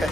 Yeah,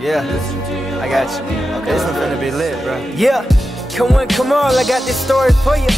Yeah, I got you. Okay, this one finna be lit, bro. Yeah, come on, come on, I got this story for you.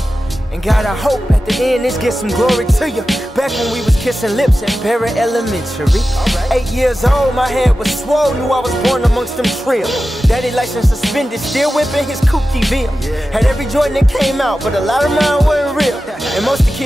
And God, I hope at the end this gets some glory to you. Back when we was kissing lips at Barrett Elementary. Eight years old, my head was swole, knew I was born amongst them trills. Daddy license suspended, still whipping his Coupe de Ville. Had every Jordan that came out, but a lot of mine weren't real.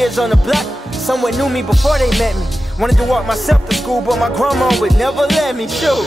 And most of the kids on the block Someone knew me before they met me. Wanted to walk myself to school, but my grandma would never let me. Shoot.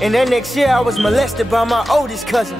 And that next year, I was molested by my oldest cousin.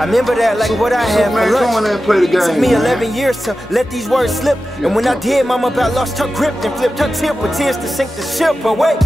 I remember that like what I had man, for lunch. come on and play the game, Took me man. 11 years to let these words slip. And when I did, mama about lost her grip and flipped her tip with tears to sink the ship. Wait,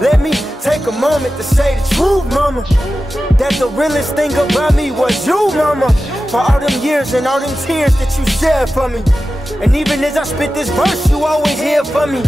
let me take a moment to say the truth, mama. That the realest thing about me was you, mama. For all them years and all them tears that you shed for me. And even as I spit this verse, you always here for me.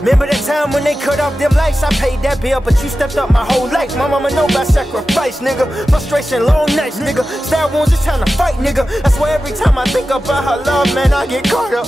Remember that time when they cut off them lights? I paid that bill, but you stepped up my whole life. My mama know about sacrifice, nigga. Frustration, long nights, nigga. Stab wounds, just trying to fight, nigga. That's why every time I think about her love, man, I get caught up.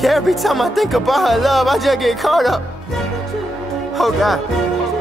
Yeah, every time I think about her love, I just get caught up. Oh God.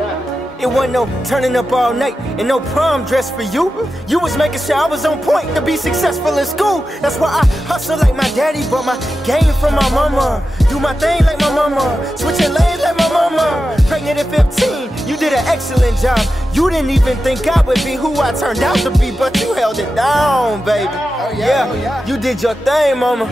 It wasn't no turning up all night and no prom dress for you. You was making sure I was on point to be successful in school. That's why I hustle like my daddy, but my game from my mama. Do my thing like my mama. Switching lanes like my mama. Pregnant at 15, you did an excellent job. You didn't even think I would be who I turned out to be, but you held it down, baby. Oh yeah, you did your thing, mama.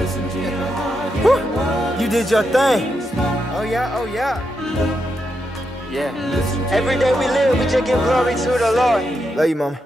Whew. You did your thing. Oh yeah, oh yeah. Yeah. Every day we live, we just give glory to the Lord. Love you, mama.